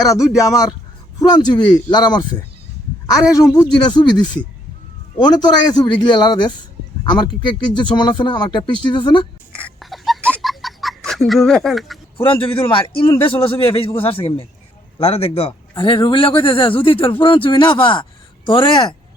এরা দুইটা আমার পুরান ছবি লারা মারছে। আর এসব বুঝছি না ছবি দিছি। ওনে তোরা এই ছবি গিলে লারা দেশ আমার কি কি ইজ্জত সমান আছে না? আমার একটা পিস্টি আছে না? পুরান ছবি তুল মার। ইমন বেশ হলো ছবি ফেসবুকে ছাড়ছে কেমনে? লারা দেখ দো। আরে রুবেল কইতেছে যদি তোর পুরান ছবি না পা তোরে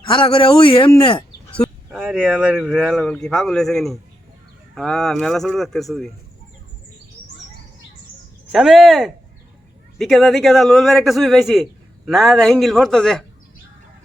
হারা করে ওই এমনে। আরে আল্লাহ রে আল্লাহ কি পাগল হয়েছে কেনি? হ্যাঁ মেলা ছোট দেখতে ছবি। সামে দিকে দা দিকে দা লোলবার একটা ছবি পাইছি। না দা হিঙ্গিল ভরতো যে।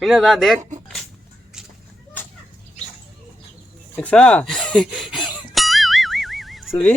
হিনা দা দেখ। দেখছা? ছবি?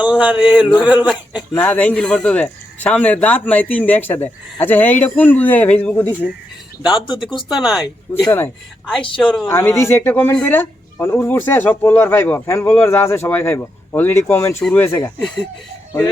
আল্লাহ রে লোবেল ভাই। না দা হিঙ্গিল ভরতো যে। সামনে দাঁত নাই তিন তিনটে একসাথে। আচ্ছা হ্যাঁ এটা কোন বুঝে ফেসবুকে দিছি? দাঁত তো কুস্তা নাই। বুঝতে নাই। আইশ্বর আমি দিছি একটা কমেন্ট কইরা অন উড়বুড়ছে সব ফলোয়ার পাইবো ফ্যান ফলোয়ার যা আছে সবাই পাইবো। অলরেডি কমেন্ট শুরু হয়েছে গা।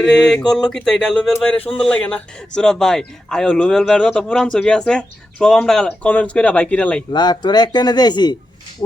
রে করল কি তো? এটা লোবেল ভাইরে সুন্দর লাগে না। সুরত ভাই আয়ো লোবেল ভাইয়ের যত পুরান ছবি আছে সব আমরা কমেন্টস করে ভাই কিরা লাই। লাখ তোরা একটা এনে দিয়েছি।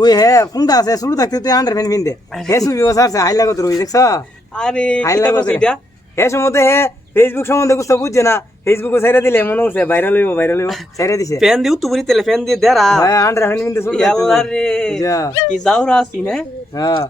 ওই হে ফোনটা আছে শুরু থাকতে তুই আন্ডার ফ্যান পিনতে হে সুবি বসারছে হাই লাগত রই দেখছ? আরে হাই লাগত এটা? হে সম্বন্ধে হে ফেসবুক সম্বন্ধে কুস্তা বুঝছে না। ফেসবুকে ছেড়ে দিলে মনে হচ্ছে ভাইরাল হইব ভাইরাল হইব ছেড়ে দিছে। ফ্যান দিও তুবরি তেলে ফ্যান দিয়ে দেরা। ভাই আন্ডার ফ্যান পিনতে শুরু আল্লাহ রে কি যাওরা আছি না হ্যাঁ।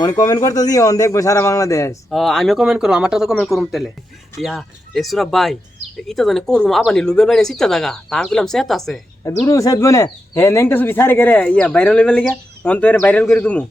অনেক কমেন্ট করতে দিই অন দেখব সারা বাংলাদেশ। আমিও কমেন্ট করব আমারটা তো কমেন্ট করুম তেলে ইয়া এ সুরা ভাই ইটা জানে করুম আবানি লোবেল ভাইরে সিটা জায়গা তার কইলাম সেত আছে। দূর সেদ বনে হে নেংটা সুবি সারে করে ইয়া ভাইরাল হইবে লিগা অন তো ভাইরাল করে তুমু।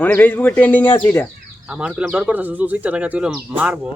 মানে ফেসবুকে ট্রেন্ডিং আছে এটা আমার কইলাম ডর করতেছে তুই সিটা জায়গা তুই মারবো।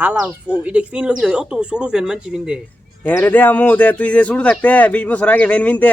হালা এটা ফিন লোকি অত সুড়ু ফ্যান মানছি ফিন দে হে রে দে আমু দে তুই যে শুরু থাকতে বিশ বছর আগে ফ্যান মিনতে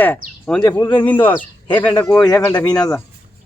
অন যে ফুল ফ্যান মিনদস হে ফ্যানটা কই হে ফ্যানটা ফিনা যা।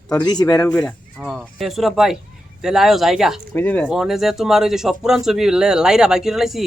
তোর দিছি ভাইরাল করে হ্যাঁ। এ সুরা ভাই তাহলে আয়ো জায়গা। কই দিবে? ওনে যে তোমার ওই যে সব পুরান ছবি লাইরা বাই করে লাইছি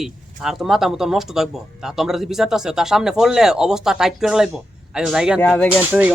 আর তো মাথা মতো নষ্ট থাকব। তা তোমরা যে বিচারতেছে তার সামনে পড়লে অবস্থা টাইট করে লাইবো। আয়ো জায়গা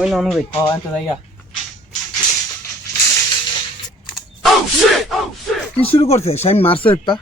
অন্য অনুভূতি হ্যাঁ আনতে জায়গা। কি শুরু করছে? সাইন মারছে একটা।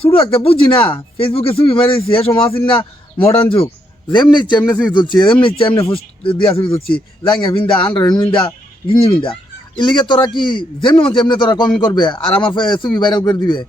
শুরু একটা বুঝি না। ফেসবুকে ছবি মেরে দিচ্ছি এসব আসিন না মডার্ন যুগ। যেমনি ইচ্ছে এমনি ছবি তুলছি যেমনি ফুস দিয়া ছবি তুলছি। জাঙ্গা বিন্দা আন্ডার বিন্দা গিঞ্জি বিন্দা এলিগে তোরা কি যেমন যেমনি মন তোরা কমেন্ট করবে আর আমার ছবি ভাইরাল করে দিবে।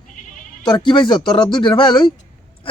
তোরা কি পাইছ? তোরা দুইটা ভাইল ওই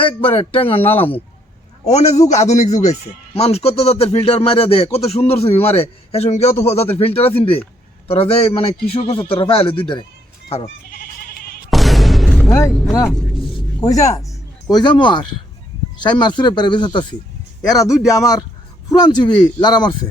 একবারে টেঙ্গার নালামু। অনেক যুগ আধুনিক যুগ আছে মানুষ কত জাতের ফিল্টার মারে দেয় কত সুন্দর ছবি মারে। এসব কি অত জাতের ফিল্টার আছেন রে? তোরা যে মানে কিশোর করছ তোরা ভাইল দুইটারে আরও এই কই যাস? কই যাব আর? সাই মারছুরে পারে এরা দুইটা আমার পুরান ছবি লারা মারছে।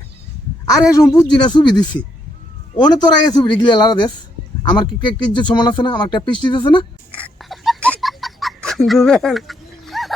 আর এসব বুঝছি না ছবি দিছি। ওনে তোরা এই ছবি গিলে লারা দেশ। আমার কি কি ইজ্জত সমান আছে না? আমার একটা পিস্টি আছে না? রুবেল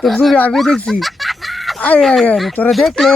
তোর ছবি আমি দেখছি। আয় আয় আয় তোরা দেখলে?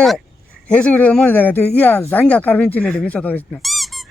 হে ছবিটা মনে জায়গা, তুই ইয়া জাঙ্গা কারবিন চিনে মিশা তোর না।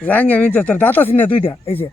জাঙ্গা মিশা তোর দাঁত আছিস না দুইটা, এই যে।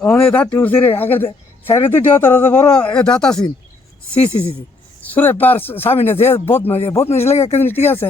অনেক দাঁত উঠছে রে, আগের সাইডে দুইটা, তোর বড় এ দাঁত আছিস সি সি সি সি। সুরে পার স্বামী না যে বদমাস বদমাস লাগে একটা জিনিস ঠিক আছে,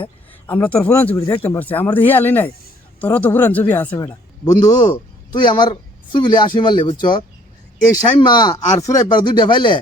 আমরা তোর ফুরান ছবি দেখতে পারছি, আমার তো হিয়ালি নাই, তোরও তো ফুরান ছবি আছে বেটা। বন্ধু, তুই আমার সুবিলে আসি মারলে, বুঝছ? এই সাইমা আর সুরাই পার দুইটা পাইলে,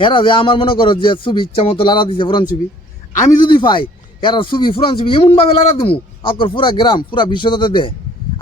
হেরা যে আমার মনে করো যে ছবি ইচ্ছা মতো লারা দিছে পুরান ছবি আমি যদি পাই, হেরা ছবি পুরান ছবি এমনভাবে লারা দিমু, অকর পুরা গ্রাম, পুরা বিশ্বতাতে দে।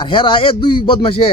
আর হেরা এ দুই বদমাসে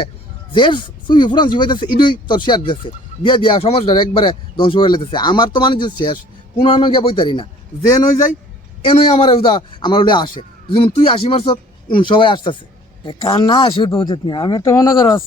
যে ছবি পুরান ছবি হইতেছে, ইডুই তোর শেয়ার দিতেছে। দিয়া দিয়া সমাজটা একবারে ধ্বংস করে লেতেছে। আমার তো মানে শেষ, কোনো আনো গিয়া বইতারি না। যে নই যাই এনই আমার উদা, আমার ওলে আসে। যেমন তুই আসি মারছ সবাই আসতেছে। কার না আসি উঠবো উচিত নিয়ে আমি তো মনে করস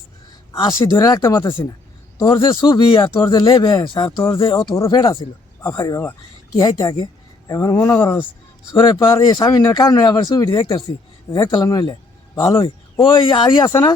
আসি ধরে রাখতে পারতেছি না। তোর যে ছবি আর তোর যে লেবেস আর তোর যে ও তোর ফেট আছিল বাবারি বাবা, কি হাইতে আগে? এবার মনে করস সরে পার এই স্বামীনের কারণে আবার ছবিটি দেখতেছি। দেখতাম নইলে। ভালোই। ওই আই আছে না?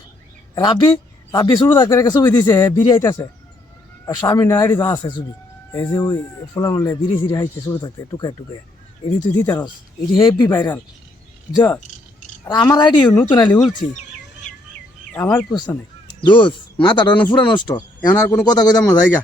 রাব্বি? রাব্বি শুরু থাকতে রেখে ছবি দিছে বিড়ি আইতেছে আর স্বামীনের আইডি তো আছে ছবি। এই যে ওই ফোলা মনে বিড়ি সিড়ি হাইছে শুরু থাকতে, টুকায় টুকায়। এটি তুই দিতে রস এটি হেভি ভাইরাল জ আর আমার আইডি নতুন আইডি উলছি। আমার প্রশ্ন নেই। দোষ মাথাটা পুরা নষ্ট। এখন আর কোনো কথা কইতাম না জায়গা।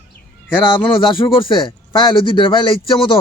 হেরা মনে যা শুরু করছে পাইলো দুই ডের পাইলে ইচ্ছা মতো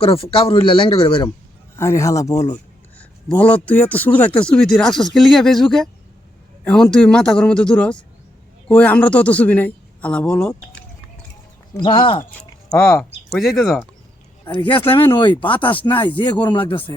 করে কাপড় হইলে ল্যাংটা করে বেরাম। আরে হালা বলত বলত তুই এত শুরু থাকতে ছবি তুই রাখছস কে লিখে ফেসবুকে এখন তুই মাথা করে মতো দূরস কই আমরা তো অত ছবি নাই। হালা বলত ভাত হ্যাঁ কই যাইতে তো আরে গেছলাম ওই বাতাস নাই যে গরম লাগতেছে।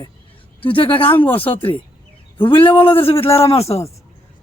তুই তো একটা কাম কর সত্রি। তুই বললে বলো ছবি লারা মারছস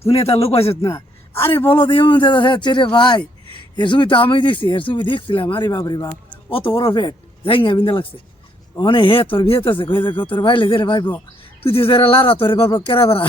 তুই এটা লুকাইছিস না। আরে বলো এমন চেরে ভাই, এর ছবি তো আমি দেখছি, এর ছবি দেখছিলাম, আরে বাপ রে বাপ অত বড় পেট জাইঙ্গা বিন্দা লাগছে। ওনে হে, তোর বিয়েতে আছে কইছে কো তোর ভাইলে যেরে ভাইব, তুই তুই যারা লারা, তোরে বাবা কেরা বেড়া?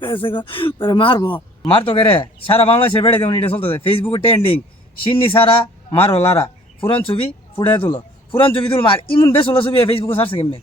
কইছে কো তোরে মারবো। মার তো কেরে সারা বাংলাদেশের বেড়ে যেমন এটা চলতেছে। ফেসবুকে ট্রেন্ডিং সিন্নি সারা, মারো লারা। পুরান ছবি ফুটে তুলো। পুরান ছবি তুলো মার, ইমন বেশ হলো ছবি ফেসবুকে ছাড়ছে কেমনে?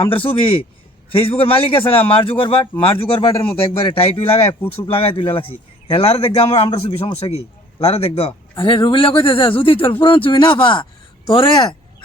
আমরা ছবি ফেসবুকের মালিক আছে না মার জুগার বাট মার জুগার বাটের মতো একবারে টাইট লাগায় ফুট সুট লাগায় তুলে লাগছি। হ্যাঁ লারা দেখবে আমার আমরা ছবি সমস্যা কি? লারা দেখ আরে রুবিল্লা কইতেছে যদি তোর পুরান ছবি না পা তোরে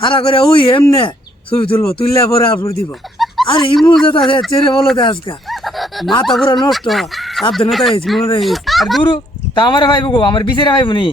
হারা করে ওই এমনে ছবি তুলবো তুললে পরে আপলোড দিব। আরে ইমু যেটা আছে চেরে বলো তো আজকা। মাথা পুরো নষ্ট সাবধানতা হয়েছে মনে রাখিস। আর দূর তা আমার ভাইবো গো আমার বিচারে ভাইবো নি।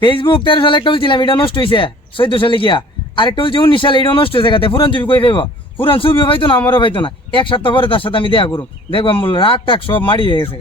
ফেসবুক তেরো সালে একটা বলছিলাম এটা নষ্ট হয়েছে চোদ্দ সালে গিয়া। আরেকটা বলছি উনিশ সালে এটা নষ্ট হয়েছে গাতে পুরান ছবি কই পাইব? পুরান ছবিও পাইতো না আমারও পাইতো না। এক সপ্তাহ পরে তার সাথে আমি দেয়া করুম। দেখবাম রাগ টাক সব মারি হয়ে গেছে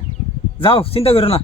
যাও চিন্তা করো না।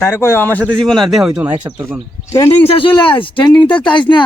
তারে কই আমার সাথে জীবন আর দেখা হইতো না এক সপ্তাহ কোনো। ট্রেন্ডিং শেষ হলে আস ট্রেন্ডিং থাকতে আইস না।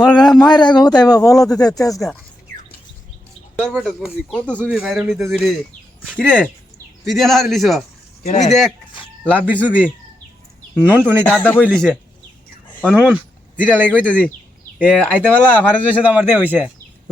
ওর ঘরে মায়ের আগে হতাই বা বলো তো চেষ্টা। কত ছবি ভাইরাল হইতেছে রে। কিরে তুই দিয়ে না লিস তুই দেখ লাভবির ছবি। নন টুনি তার দা কই লিছে অনুন যেটা লাগে কইতেছি এ আইতে বেলা ভারতের সাথে আমার দেহ হইছে।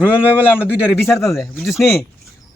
রোহন ভাই বলে আমরা দুইটারে বিচারতাম যে বুঝছিস নি?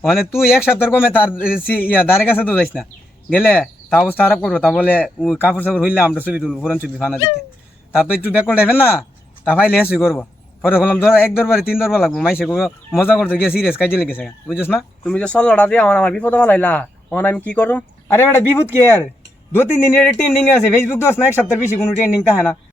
মানে তুই এক সপ্তাহ কমে তার ইয়া দাঁড়ের কাছে তো যাইস না। গেলে তা অবস্থা খারাপ করব তা বলে ও কাপড় চাপড় হইলে আমরা ছবি তুলবো পুরান ছবি ফানা দিতে। তারপর একটু ব্যাক করে না তা ফাইলে হেসুই করব। পরে বললাম ধর এক দরবারে তিন দরবার লাগবো। মাইসে করব মজা করতে গিয়ে সিরিয়াস কাজে লেগেছে বুঝছিস না? তুমি যে সল্লটা দিয়ে আমার আমার বিপদ ফেলাইলা। তখন আমি কি করুম? আরে বেটা বিভূত কি আর? দু তিন দিন ট্রেন্ডিং আছে ফেসবুক দোষ না এক সপ্তাহ বেশি কোনো ট্রেন্ডিং থাকে না।